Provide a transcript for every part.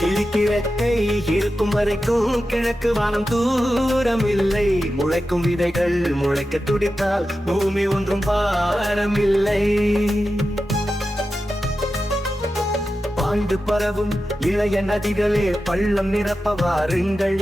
கிழக்கை இருக்கும் வரைக்கும் கிழக்கு வானம் தூரம் இல்லை முளைக்கும் விதைகள் முளைக்க துடித்தால் பூமி ஒன்றும் பாரம் இல்லை பாய்ந்து பரவும் இளைய நதிகளே பள்ளம் நிரப்ப வாருங்கள்.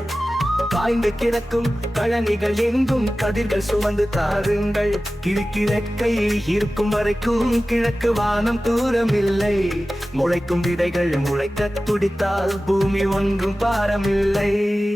காய்ந்து கிடக்கும் கழனிகள் எங்கும் கதிர்கள் சுமந்து தாருங்கள். கிழக்கிழக்கை இருக்கும் வரைக்கும் கிழக்கு வானம் தூரம் இல்லை முளைக்கும் விதைகள் முளைக்க துடித்தால் பூமி ஒன்றும் பாரமில்லை.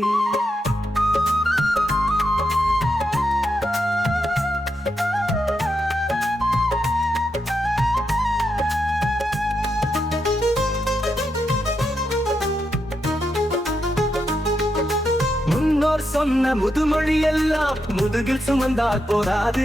முன்னோர் சொன்ன முதுமொழி எல்லாம் முதுகில் சுமந்தால் போராது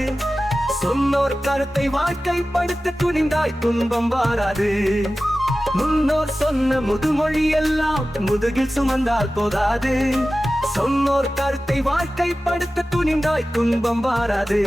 சொன்னோர் கருத்தை வாழ்க்கைப்படுத்த துணிந்தாய் துன்பம் வாராது. முன்னோர் சொன்ன முதுமொழி எல்லாம் முதுகில் சுமந்தால் போதாது. சொன்னோர் கருத்தை வாழ்க்கைப்படுத்த துணிந்தாய் துன்பம் வாராது.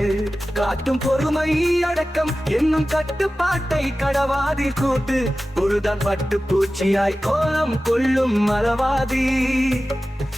காட்டும் பொறுமை அடக்கம் என்னும் கட்டுப்பாட்டை கடவாதி கூட்டு. பொழுதான் பட்டு பூச்சியாய் கோலம் கொள்ளும் மறவாதி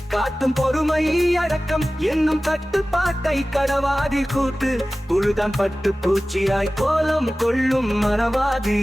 காட்டும் பொறுமை அடக்கம் என்னும் கட்டுப்பாட்டை கடவாதி கூட்டு புழுதான் பட்டு பூச்சியாய் கோலம் கொள்ளும் மறவாதி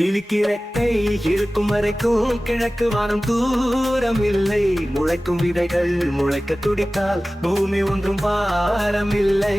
கிழிக்கிறக்கை இருக்கும் வரைக்கும் கிழக்கு வானம் தூரம் இல்லை முளைக்கும் விதைகள் முளைக்க துடித்தால் பூமி ஒன்றும் பாரம் இல்லை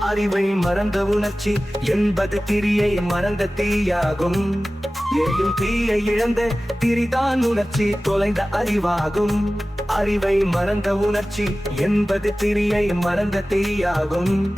அறிவை மறந்த உணர்ச்சி என்பது திரியை மறந்த தீயாகும். ஏயும் தீயை இழந்த திரிதான் உணர்ச்சி தொலைந்த அறிவாகும். அறிவை மறந்த உணர்ச்சி என்பது திரியை மறந்த தீயாகும்.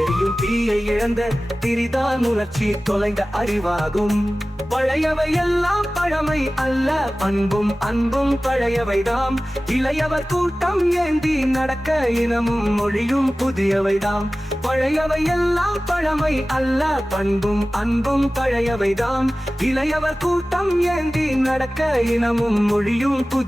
எரியும் தீயை இழந்த திரிதான் உணர்ச்சி தொலைந்த அறிவாகும். பழையவை எல்லாம் பழமை அல்ல அன்பும் அன்பும் பழையவைதாம். இளையவர் கூட்டம் ஏந்தி நடக்க இனமும் மொழியும் புதியவைதாம். பழையவை எல்லாம் பழமை அல்ல. பண்பும் அன்பும் பழையவைதான் இளையவர் கூட்டம் ஏந்தி நடக்க இனமும் மொழியும் புதியவைதான்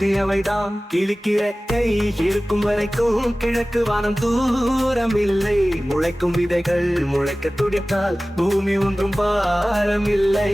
புதியவைதாம் கிழிக்கிறக்கை இருக்கும் வரைக்கும் கிழக்கு வானம் தூரம் இல்லை முளைக்கும் விதைகள் முளைக்க துடித்தால் பூமி ஒன்றும் பாரம் இல்லை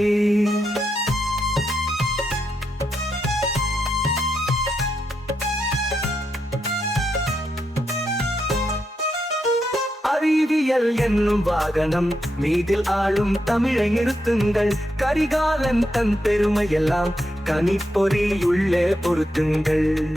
அறிவியல் என்னும் வாகனம் மீதில் ஆளும் தமிழை நிறுத்துங்கள். கரிகாலன் தன் பெருமையெல்லாம் கனிப்பொறியுள்ளே பொருத்துங்கள்.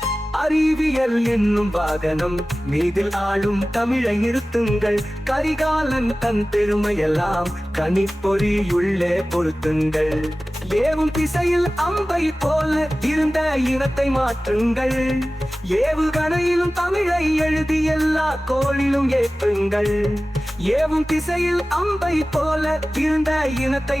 அறிவியல் என்னும் வாகனம் மீதில் ஆளும் தமிழை நிறுத்துங்கள். கரிகாலன் தன் பெருமையெல்லாம் கனிப்பொறியுள்ளே பொருத்துங்கள். ஏவும் திசையில் அம்பை போல இருந்த இனத்தை மாற்றுங்கள். ஏவுகணையிலும் தமிழை எழுதி எல்லா கோளிலும் ஏற்றுங்கள். ஏவும் திசையில் அம்பை போல இருந்த இனத்தை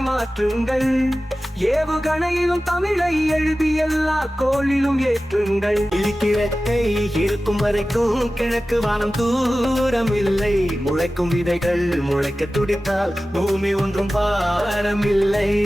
மாற்றுங்கள். ஏவுகணையிலும் தமிழை எழுதி எல்லா கோளிலும் ஏற்றுங்கள். இழிக்கிழக்கை இருக்கும் வரைக்கும் கிழக்கு வானம் தூரம் இல்லை. முளைக்கும் விதைகள் முளைக்க துடித்தால் பூமி ஒன்றும் பாரம் இல்லை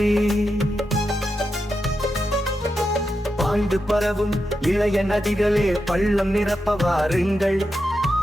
ஆண்டு பரவும் இளைய நதிகளே பள்ளம் நிரப்ப வாருங்கள்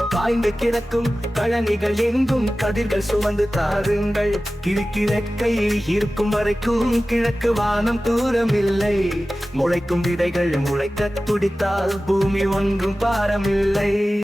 காய்ந்து கிடக்கும் கழனிகள் எங்கும் கதிர்கள் சுமந்து தாருங்கள். கிழக்கிழக்கை இருக்கும் வரைக்கும் கிழக்கு வானம் தூரமில்லை. முளைக்கும் விதைகள் முளைக்க துடித்தால் பூமி ஒன்றும் பாரமில்லை.